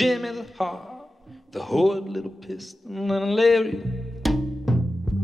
car, the heart, the hood little pistol and lariat.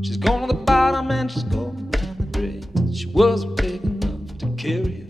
She's gone to the bottom and she's gone down the drain. She wasn't big enough to carry her.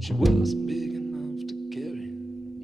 She wasn't big enough to carry her.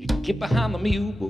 You get behind the mule, boy.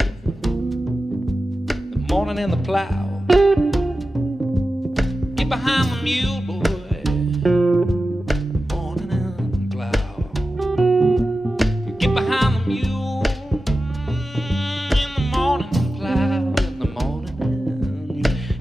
The morning in the plow. Get behind the mule, boy.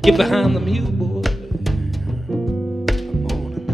Get behind the mule, boy. the morning.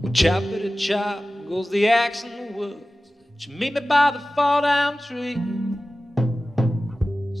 Well, choppity chop goes the axe in the woods. She meet me by the fall down tree.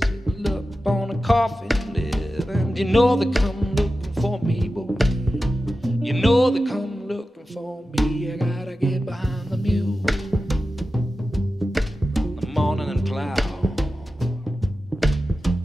Sitting up on a coffin lid, and you know they come looking for me, boy. You know they come looking for me. I gotta get behind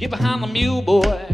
Get behind the mule, boy.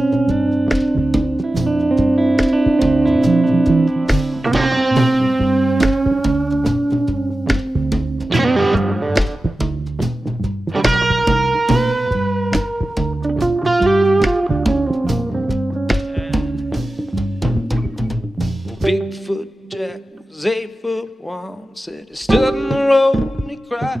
Bigfoot Jack was eight foot one. Said he stood in the road and he cried.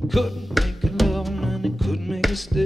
He couldn't make a loving and he couldn't make a stay.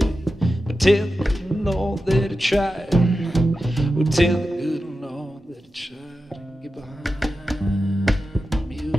But tell the good Lord that he tried. Well, tell the good Lord that he tried. Get behind the mule.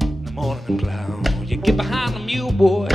In the morning and plow. You get behind the mule, boy.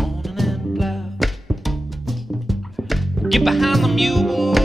Morning and plow. Get behind the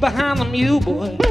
behind the mule, boy, in the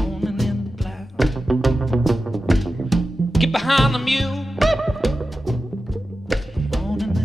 morning and plow. Get behind the mule. in the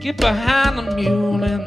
Get behind the mule in the